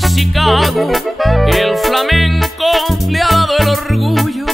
Chicago. El flamenco le ha dado el orgullo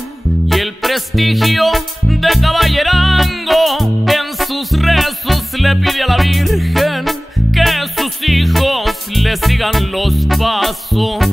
y el prestigio de caballerango. En sus rezos le pide a la Virgen que sus hijos le sigan los pasos.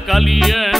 Caliente.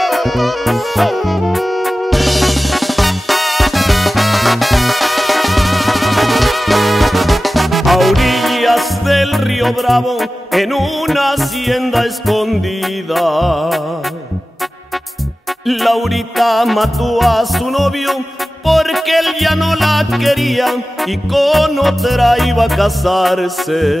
Y con otra iba a casarse.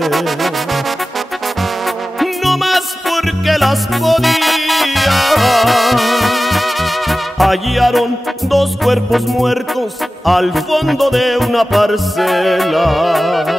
No más porque las podía hallaron dos cuerpos muertos al fondo de una parcela.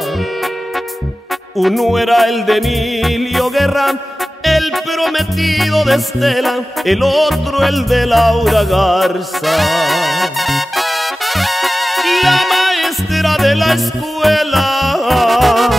Uno era el de Emilio Guerra, el prometido de Estela, el otro el de Laura Garza. De la escuela.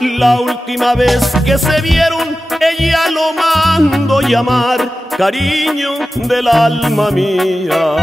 La última vez que se vieron, ella lo mandó llamar cariño del alma mía.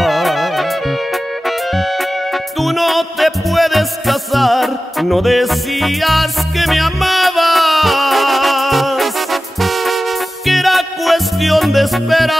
Tú no te puedes casar, no decías que me amabas, que era cuestión de esperar.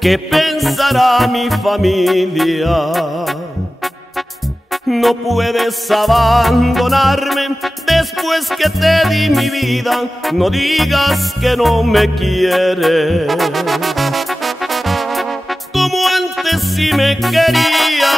¿Qué pensará mi familia? No puedes abandonarme después que te di mi vida, no digas que no me quieres. Como antes si me querías.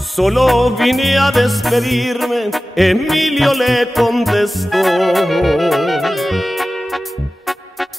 Solo vine a despedirme, Emilio le contestó.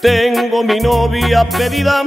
Tengo mi novia pedida,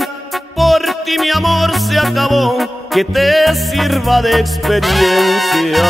por ti mi amor se acabó, que te sirva de experiencia.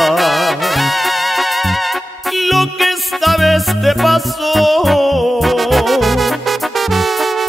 Lo que esta vez te pasó,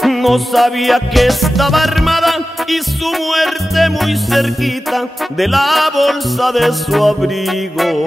no sabía que estaba armada y su muerte muy cerquita de la bolsa de su abrigo.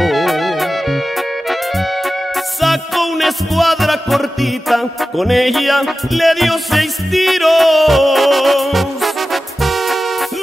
Sacó una escuadra cortita, con ella le dio seis tiros.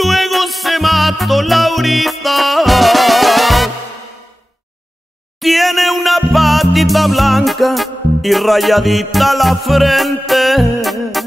Luego se mató Laurita. Tiene una patita blanca y rayadita la frente.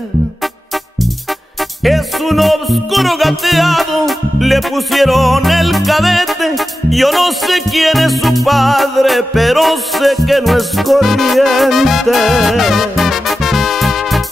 Un oscuro gateado le pusieron el cadete. Yo no sé quién es su padre, pero sé que no es corriente.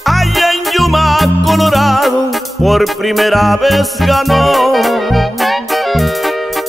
Allá en Yuma, Colorado, por primera vez ganó.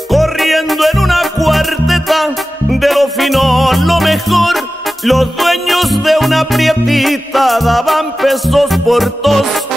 Corriendo en una cuarteta de lo fino, lo mejor. Los dueños de una prietita daban pesos por tosto.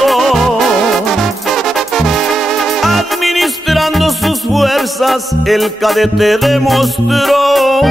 El cadete demostró.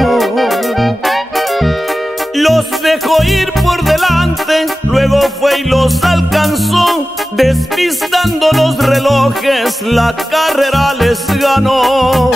Los dejó ir por delante, luego fue y los alcanzó. Despistando los relojes, la carrera les ganó.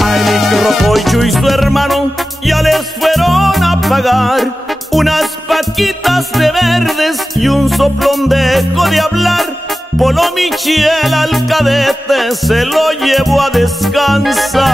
Al micropocho y su hermano ya les fueron a pagar unas paquitas de verdes y un soplón dejo de hablar. Polo Michiel al cadete se lo llevó a descansar.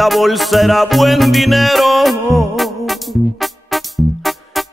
La bolsa era buen dinero.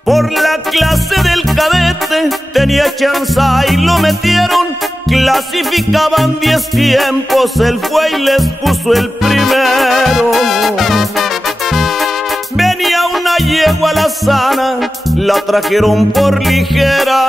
Por la clase del cadete tenía chance y lo metieron. Clasificaban 10 tiempos, él fue y les puso el primero. Venía una yegua la sana, la trajeron por ligera.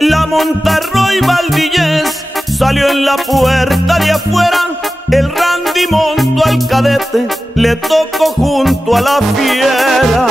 La Montarroy Valdillez salió en la puerta de afuera. El Randy montó al cadete, le tocó junto a la fiera.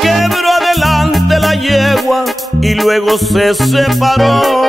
Quebró adelante la yegua y luego se separó.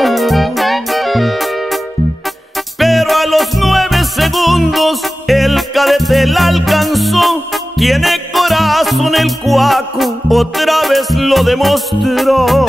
Pero a los nueve segundos el cadete la alcanzó. Tiene corazón el cuaco, otra vez lo demostró.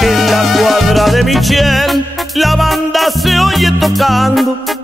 En la cuadra de Michel,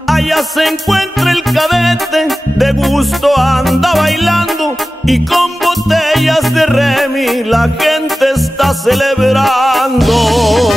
Allá se encuentra el cadete, de gusto anda bailando. Y con botellas de Remy la gente está celebrando.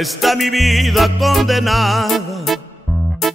Está mi vida condenada.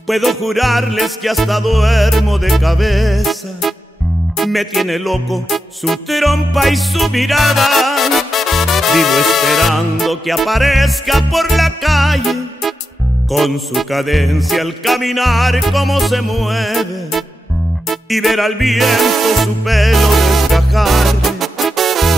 Puedo jurarles que hasta duermo de cabeza. Me tiene loco su trompa y su mirada. Vivo esperando que aparezca por la calle, con su cadencia al caminar, cómo se mueve y ver al viento su pelo desgajarle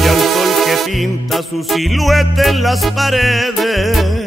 y al sol que pinta su silueta en las paredes.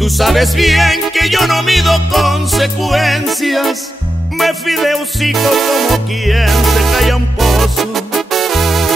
Tú sabes bien que yo no mido consecuencias. Me fui de hocico como quien se cae un pozo.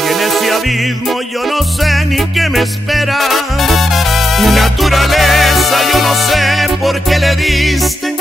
Y en ese abismo yo no sé ni qué me espera. Naturaleza, yo no sé por qué le diste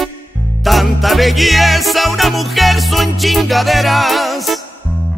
tanta belleza a una mujer, son chingaderas.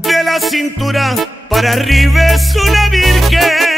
De la cintura para arriba es una virgen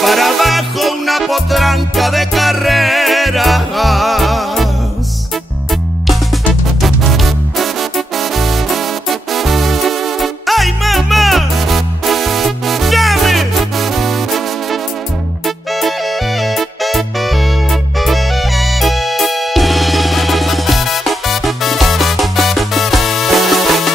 para abajo una potranca de carreras.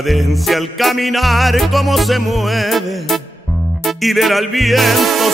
Al caminar, cómo se mueve y ver al viento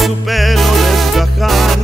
su pelo desgajar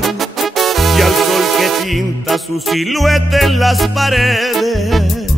y al sol que pinta su silueta en las paredes.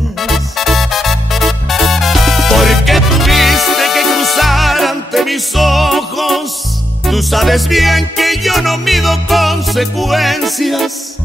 Porque tuviste que cruzar ante mis ojos. Tú sabes bien que yo no mido consecuencias.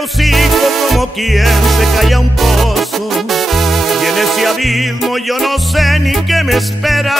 Como quien se calla un pozo. Y en ese abismo yo no sé ni qué me espera.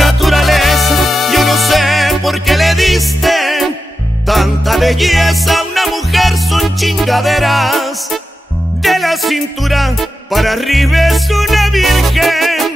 Naturaleza, yo no sé por qué le diste Tanta belleza, una mujer son chingaderas. De la cintura para arriba es una virgen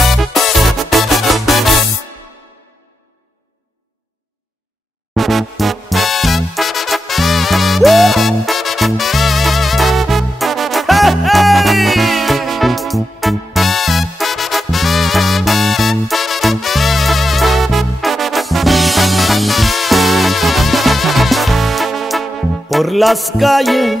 las calles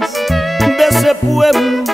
de ese pueblo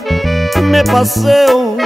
me paseo.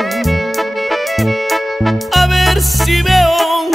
A ver si veo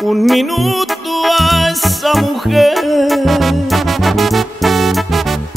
un minuto a esa mujer,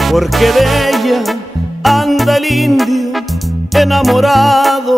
porque de ella anda el indio enamorado.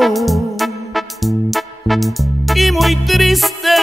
Y muy triste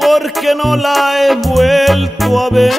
porque no la he vuelto a ver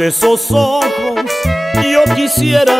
de esos ojos yo quisiera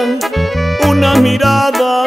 una mirada.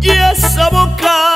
Y esa boca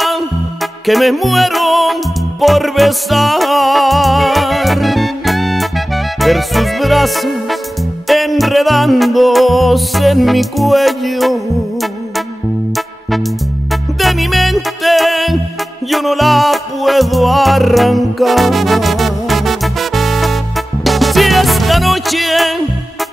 que me muero por besar ver sus brazos enredándose en mi cuello. De mi mente yo no la puedo arrancar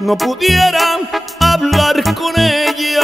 no pudiera hablar con ella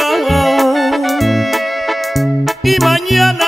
y mañana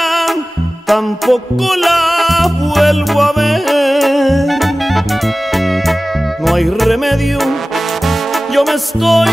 tampoco la vuelvo a ver. No hay remedio, yo me estoy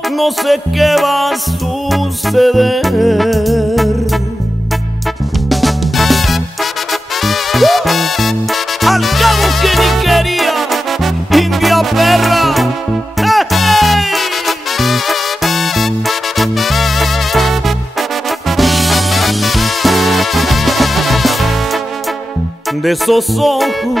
esos ojos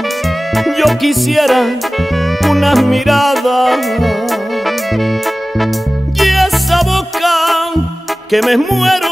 yo quisiera una mirada y esa boca que me muero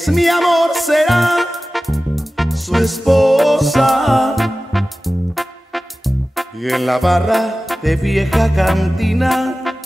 es mi amor será esposa. Y en la barra de vieja cantina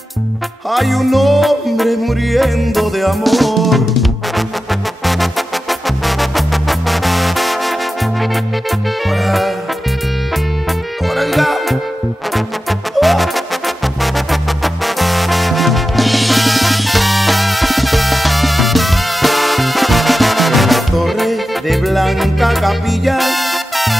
hay un hombre muriendo de amor.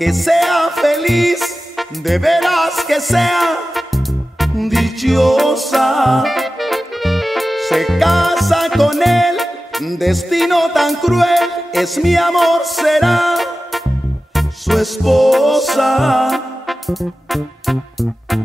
Que sea feliz, de veras que sea dichosa. Se casa con él, destino tan cruel, es mi amor, será su esposa.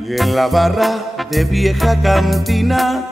Y en la barra de vieja cantina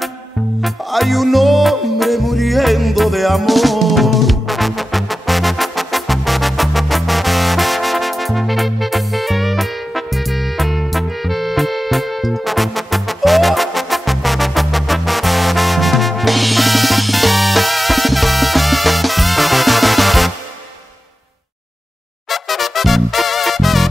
hay un hombre muriendo de amor.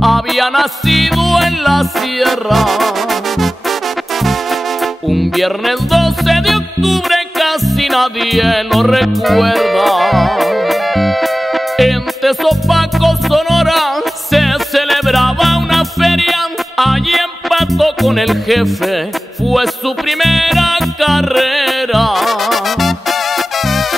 Había nacido en la sierra. Un viernes 12 de octubre casi nadie lo recuerda. En Tezopaco, Sonora, se celebraba una feria. Allí empató con el jefe,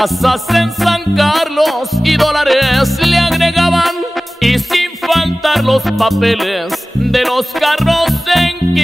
casas en San Carlos y dólares le agregaban. Y sin faltar los papeles de los carros en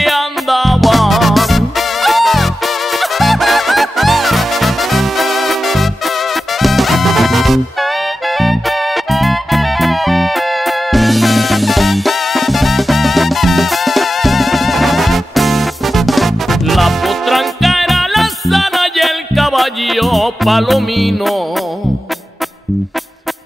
Palomino.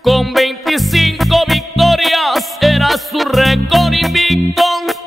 Con 25 victorias era su récord invicto.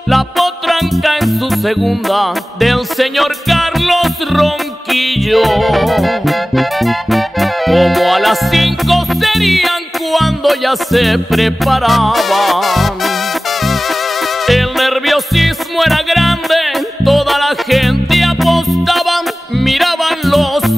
La potranca en su segunda del señor Carlos Ronquillo. Como a las 5 serían cuando ya se preparaban.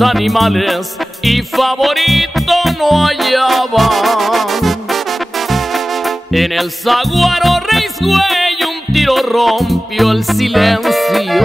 Animales y favorito no hallaba. En el saguaro Reisway un tiro rompió el silencio.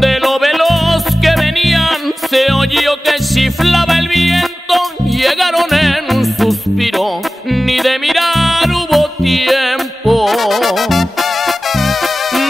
De lo veloz que venían se oyó que chiflaba el viento. Llegaron en un suspiro, ni de mirar hubo tiempo.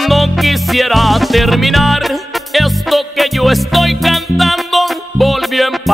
No quisiera terminar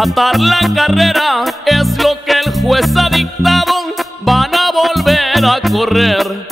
empatar la carrera es lo que el juez ha dictado. Van a volver a correr,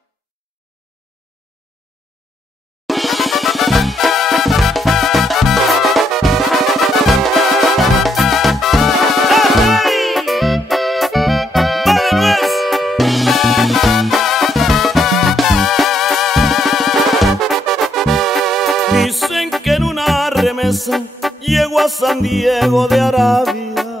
Dicen que en una remesa llego a San Diego de Arabia,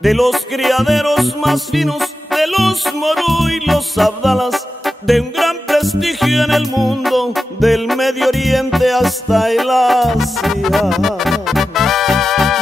de los criaderos más finos, de los morú y los abdalas, de un gran prestigio en el mundo, del Medio Oriente hasta el Asia.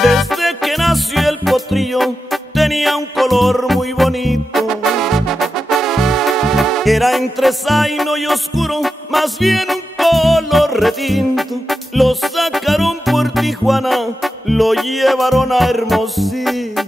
Desde que nació el potrillo tenía un color muy bonito, era entre zaino y oscuro más bien un color retinto. Lo sacaron por Tijuana, lo llevaron a Hermosillo.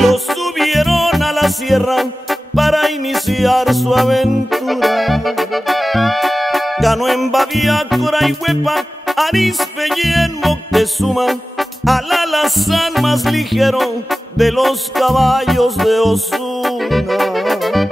Lo subieron a la sierra para iniciar su aventura. Ganó en Baviácora y Huepa, Arispe y en Moctezuma, al alazán más ligero de los caballos de Osuna.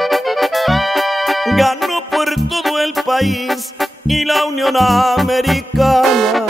Ganó por todo el país y la Unión Americana.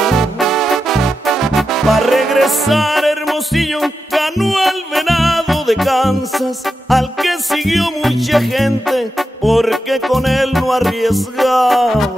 Para regresar Hermosillo, ganó al venado de Kansas, al que siguió mucha gente, porque con él no arriesgaba.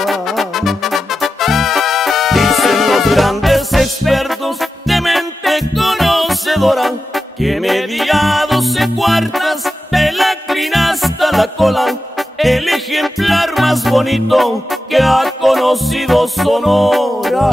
Dicen los grandes expertos de mente conocedora que media doce cuartas de la crina hasta la cola, el ejemplar más bonito que ha conocido Sonora.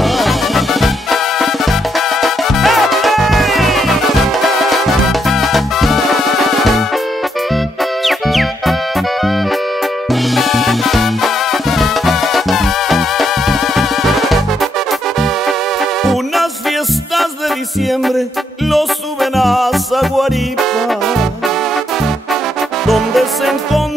Unas fiestas de diciembre lo suben a Zaguaripa,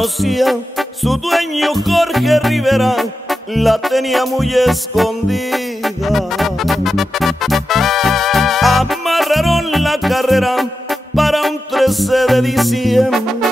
conocía, su dueño Jorge Rivera la tenía muy escondida. Amarraron la carrera para un 13 de diciembre.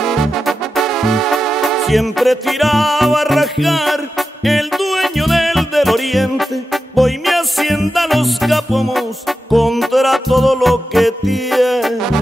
Siempre tiraba a rajar el dueño del del oriente. Voy mi hacienda a los capomos contra todo lo que tienes.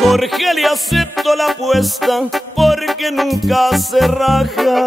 Jorge le aceptó la apuesta porque nunca se rajaba.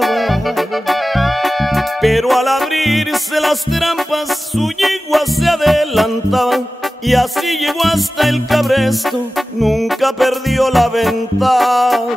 Pero al abrirse las trampas, su yegua se adelantaba y así llegó hasta el cabresto, nunca perdió la ventaja.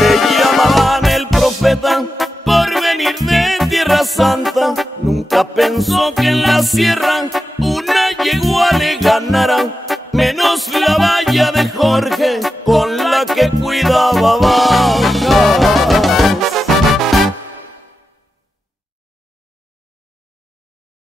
Le llamaban el profeta por venir de Tierra Santa, nunca pensó que en la sierra una yegua le ganara, menos la valla de Jorge con la que cuidaba vacas.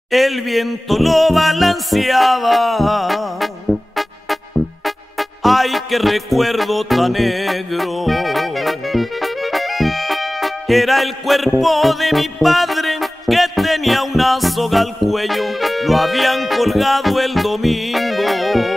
El viento lo balanceaba. Ay, qué recuerdo tan negro. Era el cuerpo de mi padre que tenía una soga al cuello. Lo habían colgado el domingo.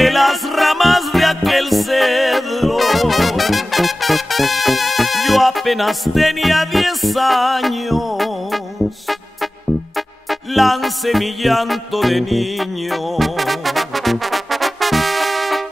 De las ramas de aquel cedro. Yo apenas tenía diez años. Lancé mi llanto de niño.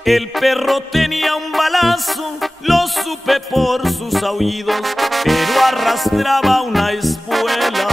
El perro tenía un balazo, lo supe por sus aullidos, pero arrastraba una espuela.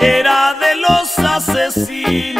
Era de los asesinos.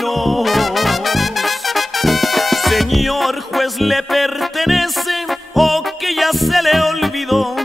Le pertenece o que ya se le olvidó.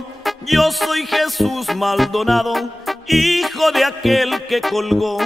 Yo soy Jesús Maldonado, hijo de aquel que colgó,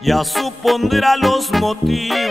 ya supondrá los motivos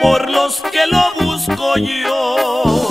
por los que lo busco yo.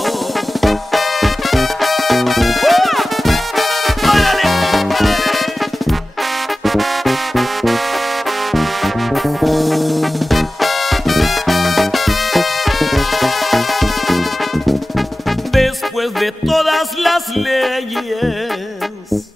Las leyes,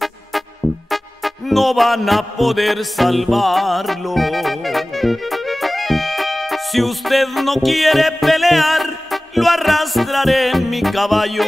no van a poder salvarlo. Si usted no quiere pelear, lo arrastraré en mi caballo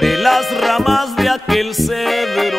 de las ramas de aquel cedro.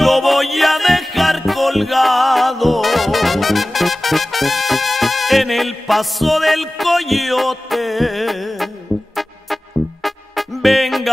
Lo voy a dejar colgado en el paso del coyote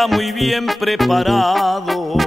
muy bien preparado.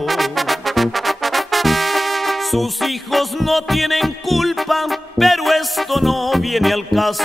Sus hijos no tienen culpa, pero esto no viene al caso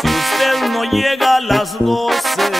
si usted no llega a las doce.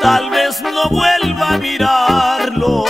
Tal vez no vuelva a mirarlos.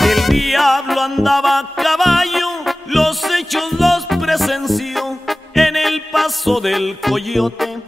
El diablo andaba a caballo, los hechos los presenció en el paso del coyote.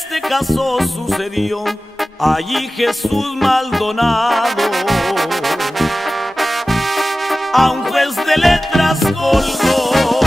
Este caso sucedió allí Jesús Maldonado a un juez de letras colgó.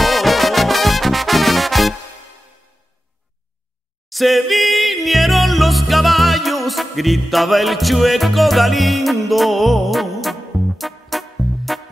Se vinieron los caballos, gritaba el chueco Galindo.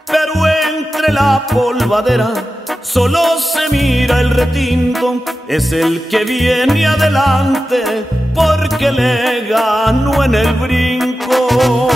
Pero entre la polvadera solo se mira el retinto, es el que viene adelante porque le ganó en el brinco.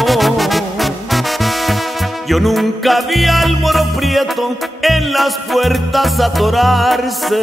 Yo nunca vi al moro prieto en las puertas atorarse.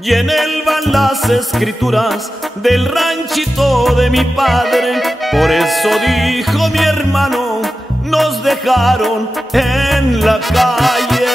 Y en él van las escrituras del ranchito de mi padre. Por eso dijo mi hermano, nos dejaron en la calle.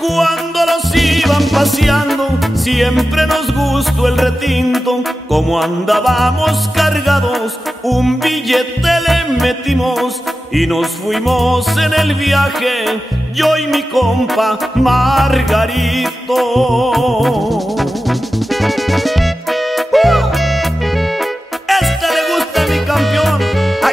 Cuando los iban paseando, siempre nos gustó el retinto. Como andábamos cargados, un billete le metimos y nos fuimos en el viaje. Yo y mi compa Margarito.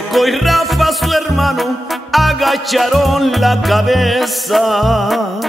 El chueco y Rafa, su hermano, agacharon la cabeza.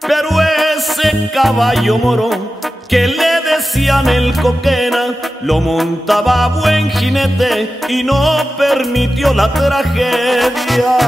Pero ese caballo moro que le decían el coquena, lo montaba buen jinete y no permitió la tragedia.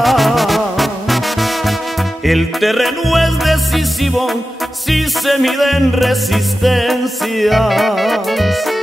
El terreno es decisivo si se miden resistencias.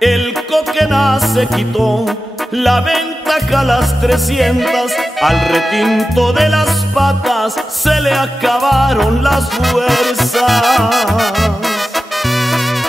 El coquena se quitó la ventaja a las 300, al retinto de las patas se le acabaron las fuerzas.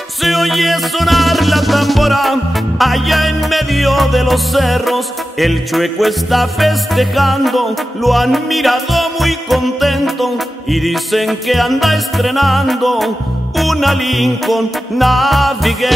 Se oye sonar la tambora allá en medio de los cerros. El chueco está festejando, lo han mirado muy contento y dicen que anda estrenando una Lincoln Navigator.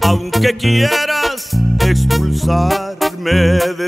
Aunque quieras expulsarme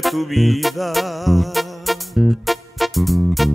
tu vida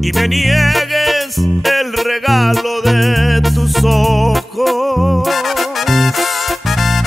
y me niegues el regalo de tus ojos,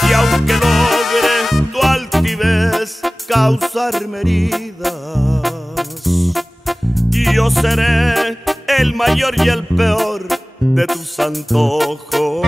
y aunque logre tu altivez causarme heridas, yo seré el mayor y el peor de tus antojos.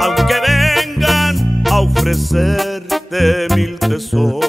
Aunque vengan a ofrecerte mil tesoros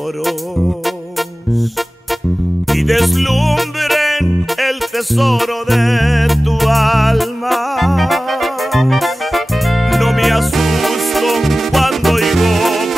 deslumbren el tesoro de tu alma. No me asusto cuando oigo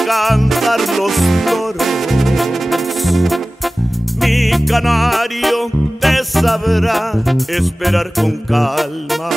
cantar los loros. Mi canario te sabrá esperar con calma.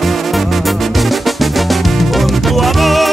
Con tu amor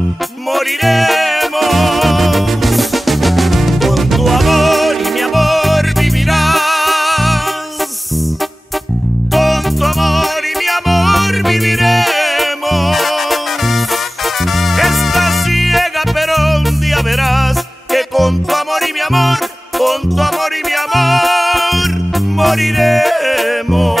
amor con tu amor y mi amor, moriremos.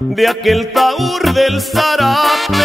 De aquel taur del zarape.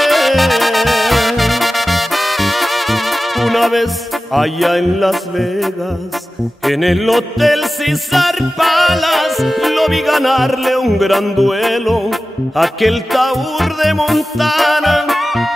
Una vez allá en Las Vegas, en el Hotel César Palace, lo vi ganarle un gran duelo, aquel taur de Montana,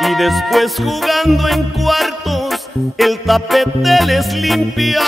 y después jugando en cuartos, el tapete les limpiaba.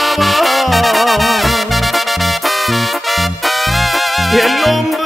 El hombre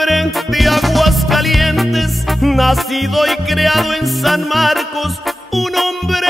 nacido y creado en San Marcos, un hombre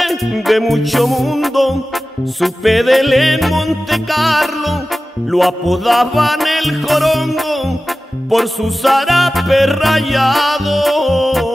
de mucho mundo, supe de en Monte Carlo, lo apodaban el jorongo por su zarape rayado.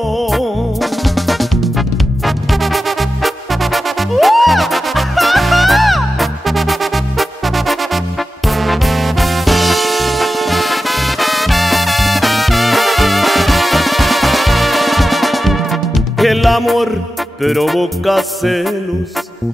El amor provoca celos,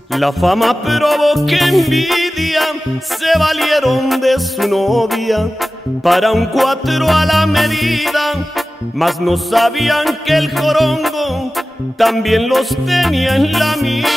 la fama provoca envidia. Se valieron de su novia para un cuatro a la medida, mas no sabían que el jorongo también los tenía en la mira.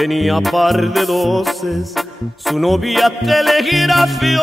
Tenía par de doces, su novia telegrafió,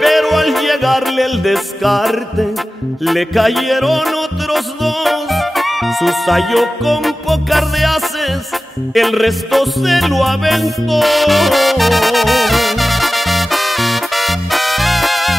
pero al llegarle el descarte, le cayeron otros dos. Su sayo con pocar de haces, el resto se lo aventó.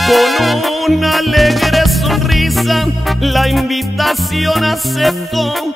Con una alegre sonrisa, la invitación aceptó.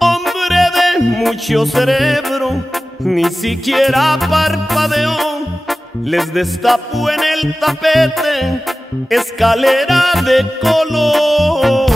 Hombre de mucho cerebro, ni siquiera parpadeó. Les destapó en el tapete escalera de color.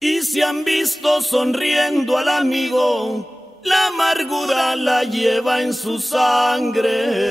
Y se han visto sonriendo al amigo, la amargura la lleva en su sangre.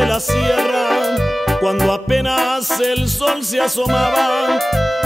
De la sierra cuando apenas el sol se asomaba,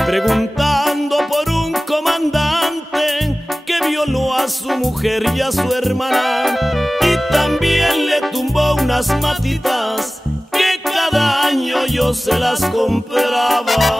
preguntando por un comandante que violó a su mujer y a su hermana y también le tumbó unas matitas que cada año yo se las compraba.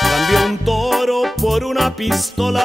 Cambió un toro por una pistola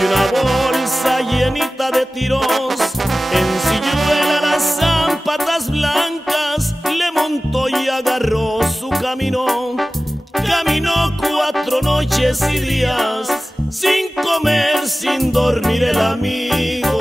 y una bolsa llenita de tiros. En cuatro noches y días sin comer, sin dormir el amigo.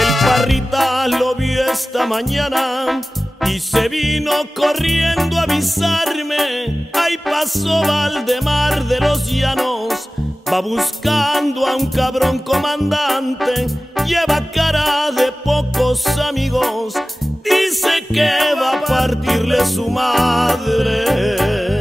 El parrita lo vio esta mañana y se vino corriendo a avisarme. Ahí pasó Valdemar de los Llanos, va buscando a un cabrón comandante, lleva cara de pocos amigos, dice que va a partirle su madre.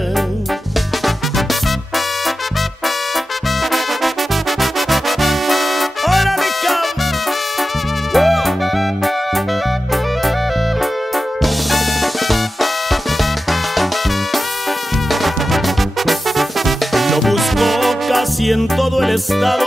En todo el estado.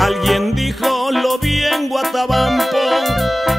Alguien dijo, lo vi en Guatabampo,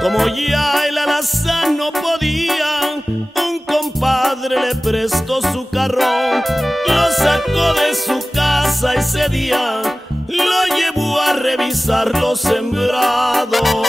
como ya el alazán no podía, un compadre le prestó su carro, lo sacó de su casa ese día, lo llevó a revisar los sembrados.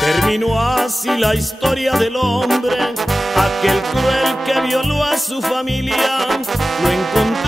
Terminó así la historia del hombre, aquel cruel que violó a su familia, lo encontraron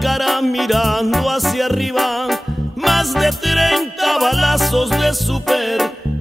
cara mirando hacia arriba, más de 30 balazos de super,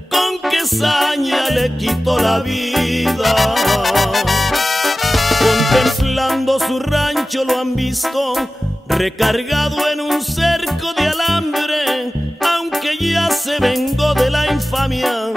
con que saña le quitó la vida. Contemplando su rancho lo han visto, recargado en un cerco de alambre, aunque ya se vengó de la infamia.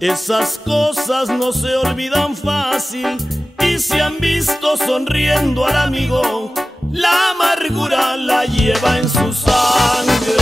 Esas cosas no se olvidan fácil y se han visto sonriendo al amigo. La amargura la lleva en su sangre.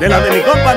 De la de mi compa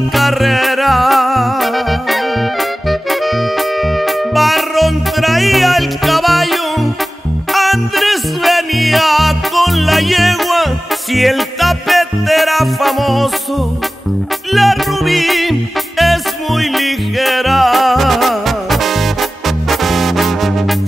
carrera. Barrón traía el caballo, Andrés venía con la yegua. Si el tapete era famoso, la rubí es muy ligera.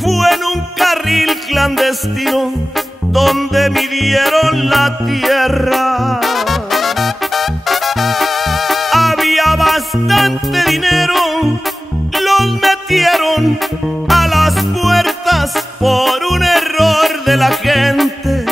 Fue en un carril clandestino donde midieron la tierra. Dinero, los metieron a las puertas por un error de la gente.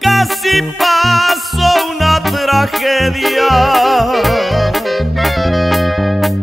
Casi pasó una tragedia.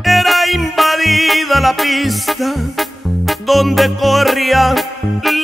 Era invadida la pista donde corría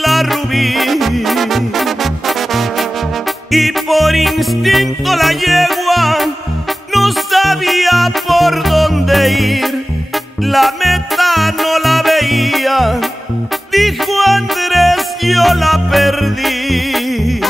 la rubí. Y por instinto la yegua yo la perdí.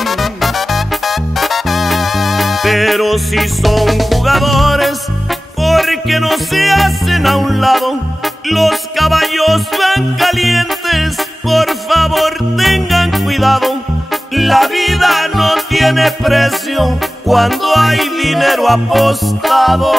Pero si son jugadores, porque no se hacen a un lado. Los caballos van calientes, por favor tengan cuidado. La vida no tiene precio cuando hay dinero apostado.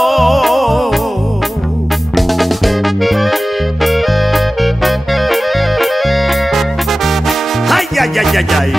Ay.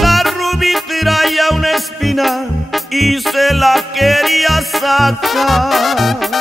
La rubí traía una espina y se la quería sacar.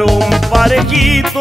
um un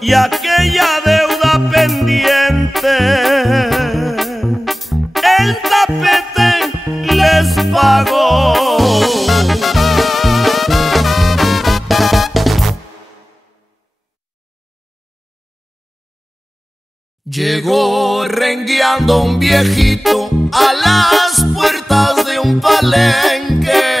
Llegó rengueando un viejito a las puertas de un palenque.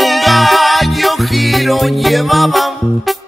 Un gallo giro llevaba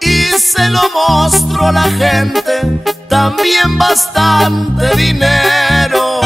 y se lo mostró a la gente, también bastante dinero.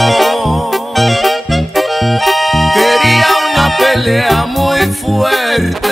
Quería una pelea muy fuerte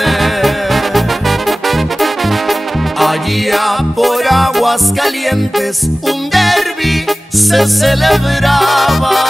Allá por aguas calientes un derby se celebraba.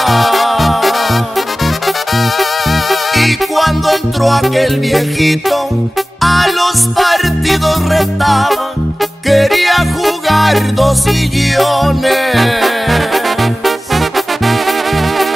Y cuando entró aquel viejito, a los partidos retaba, quería jugar dos sillones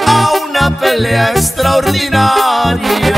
a una pelea extraordinaria.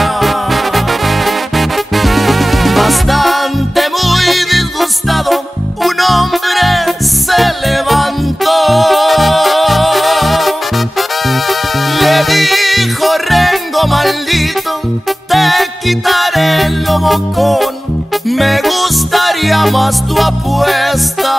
Me gustaría más tu apuesta.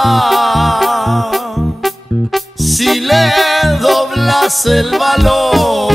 Si le doblas el valor.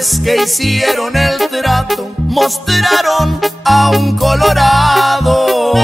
Hicieron el trato mostraron a un colorado.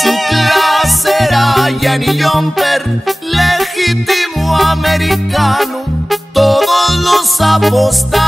Su clase era Yanni Jumper, legítimo americano, todos los apostadores.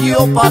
Cayó para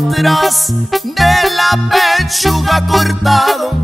de la pechuga cortado,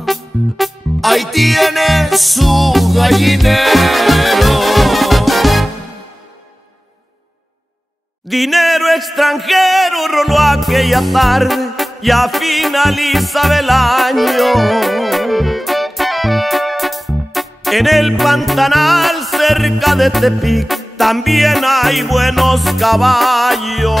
caballos.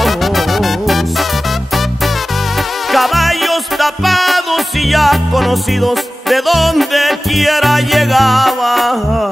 Caballos tapados y ya conocidos de donde quiera llegaba.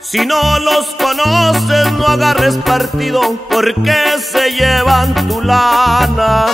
Si no los conoces, no agarres partido porque se llevan tu lana.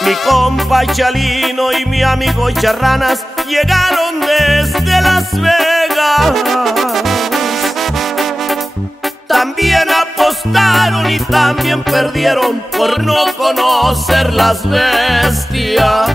Mi compa Chalino y mi amigo Charranas llegaron desde Las Vegas. Y también perdieron por no conocer las bestias.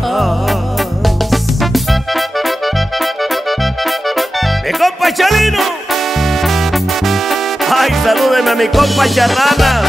Mi compa Chalino. Ay, salúdeme a mi compa Charranas.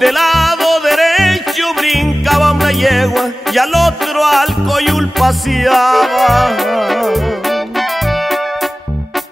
Del lado derecho brincaba una yegua y al otro al coyul paseaba.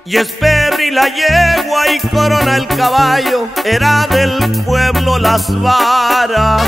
Y es Perry la yegua y corona el caballo, era del pueblo las varas.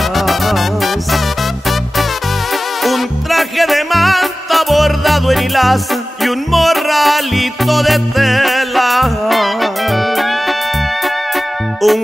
Un traje de manta bordado en hilaza y un morralito de tela.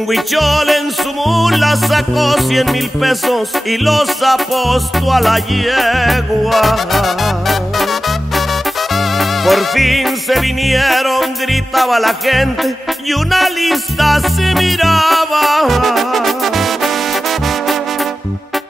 Un huichol en su mula sacó cien mil pesos y los apostó a la yegua. Por fin se vinieron, gritaba la gente y una lista se miraba.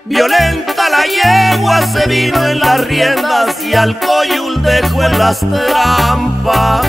Violenta la yegua se vino en las riendas y al coyul dejó en las trampas.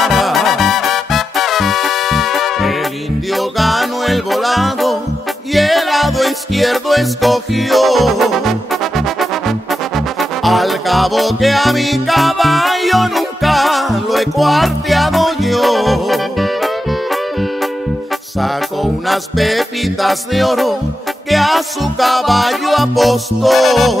De oro que a su caballo apostó.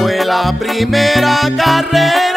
Fue la primera carrera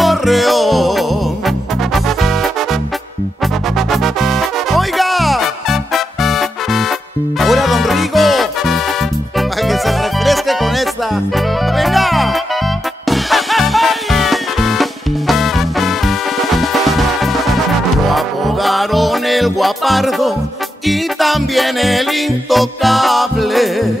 y también el intocable.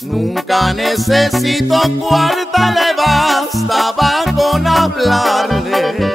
Nunca necesito cuarta, le bastaba con hablarle.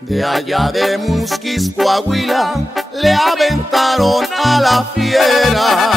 De allá de Musquis, Coahuila, le aventaron a la fiera.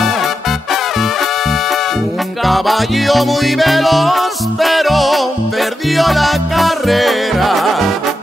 Un caballo muy veloz, pero perdió la carrera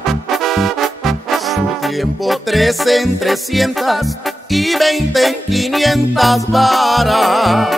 tiempo tres en trescientas y veinte en quinientas varas.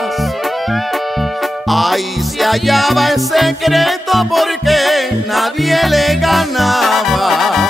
Ahí se hallaba el secreto porque nadie le ganaba.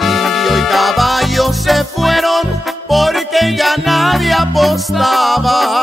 Indio y caballo se fueron porque ya nadie apostaba.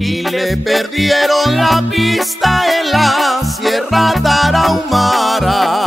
Y le perdieron la pista en la Sierra Tarahumara.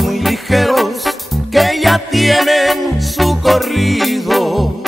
Muy ligeros que ya tienen su corrido.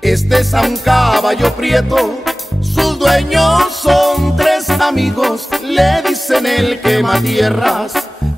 Este es un caballo prieto, sus dueños son tres amigos, le dicen el quema tierras,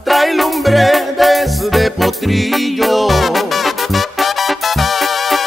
trae lumbre desde potrillo.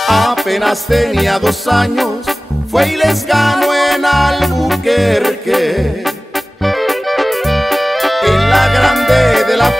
Apenas tenía dos años, fue y les ganó en Albuquerque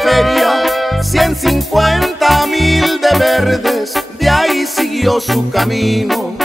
feria 150 mil de verdes, de ahí siguió su camino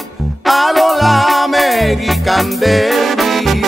a lo American Derby.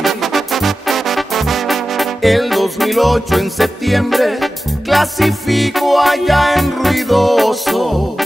El 2008 en septiembre clasificó allá en Ruidoso.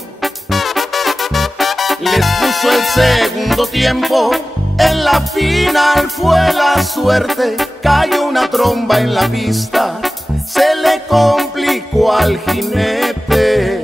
Les puso el segundo tiempo, en la final fue la suerte, cayó una tromba en la pista, se le complicó al jinete.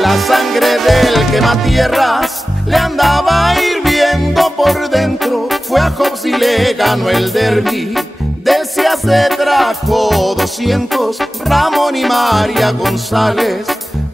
La sangre del quematierras le andaba hirviendo por dentro. Fue a Hobbs y le ganó el derby. Decia se trajo 200. Ramón y María González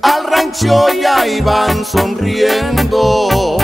al rancho ya iban sonriendo.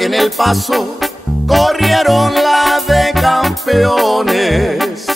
En el paso corrieron la de campeones.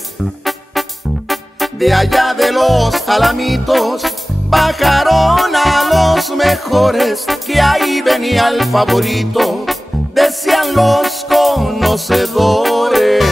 De allá de los alamitos bajaron a los mejores, que ahí venía el favorito, decían los conocedores.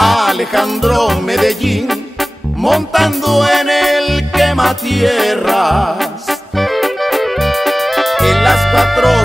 Alejandro Medellín montando en el quema tierras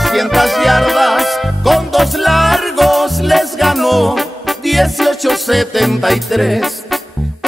400 yardas con dos largos les ganó 18.73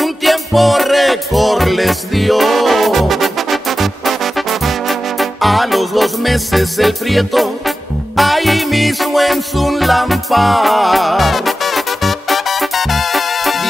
un tiempo récord les dio. A los dos meses el prieto ahí mismo en su lampar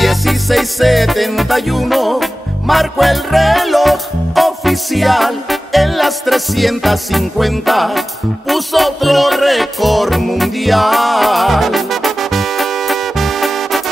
16.71 marcó el reloj oficial en las 350 puso otro récord mundial.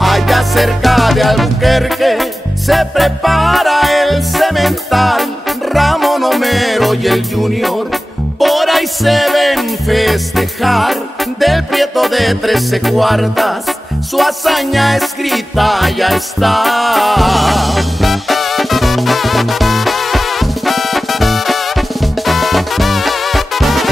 Allá cerca de Albuquerque se prepara el cemental. Ramón Homero y el Junior por ahí se ven festejar del prieto de 13 cuartas. Su hazaña escrita ya está.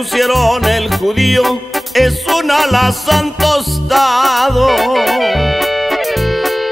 El judío, es un alazán tostado.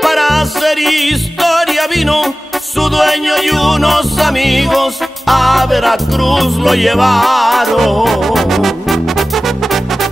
Para hacer historia vino su dueño y unos amigos a Veracruz lo llevaron.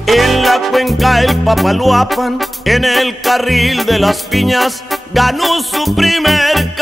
En la cuenca el Papaluapan, en el carril de las piñas, ganó su primer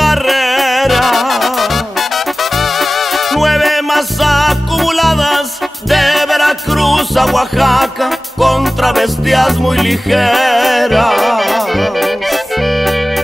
Veracruz a Oaxaca contra bestias muy ligeras.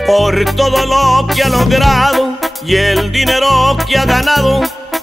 Por todo lo que ha logrado y el dinero que ha ganado,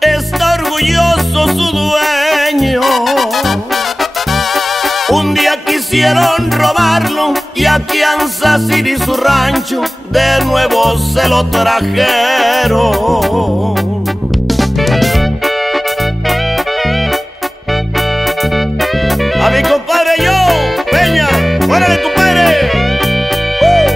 está orgulloso su dueño. Un día quisieron robarlo y aquí Kansas y su rancho de nuevo se lo trajeron.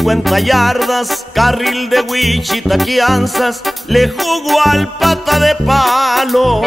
50 yardas, carril de Wichita, Kansas, le jugó al pata de palo.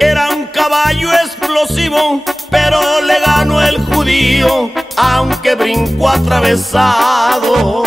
Era un caballo explosivo, pero le ganó el judío, aunque brincó atravesado.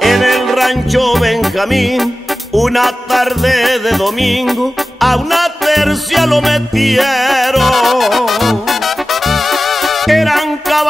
En el rancho Benjamín, Una tarde de domingo a una tercia lo metieron.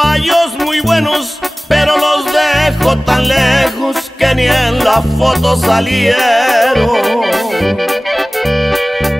Caballos muy buenos, pero los dejo tan lejos que ni en la foto salieron.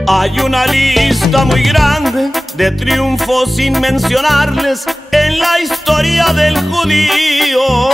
Hay una lista muy grande de triunfos sin mencionarles en la historia del judío.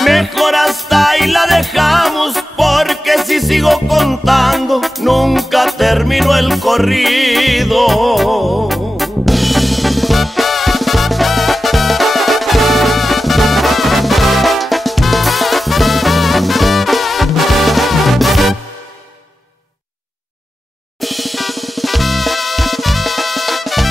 Mejor hasta ahí la dejamos porque si sigo contando nunca termino el corrido.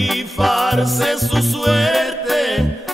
Llevárselo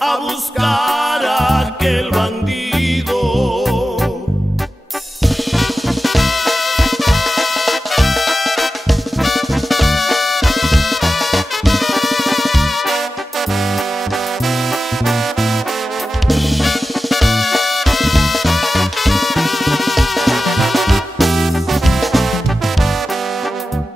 al jefe.